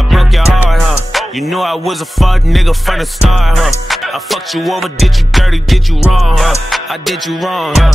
I broke your heart, huh? You knew I was a fuck nigga from the start, huh? I fucked you over, did you dirty, did you wrong, huh? I did you wrong, huh?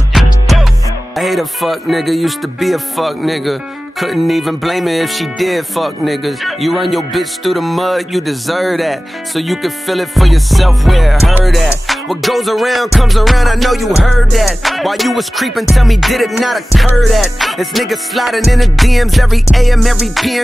I hate a fuck nigga, used to be a fuck nigga. Couldn't even blame her if she did fuck niggas. You run your bitch through the mud, you deserve that. So you can feel it for yourself where it hurt at. What goes around comes around, I know you heard that. While you was creeping, tell me, did it not occur that? This nigga sliding in the DMs every AM, every PM.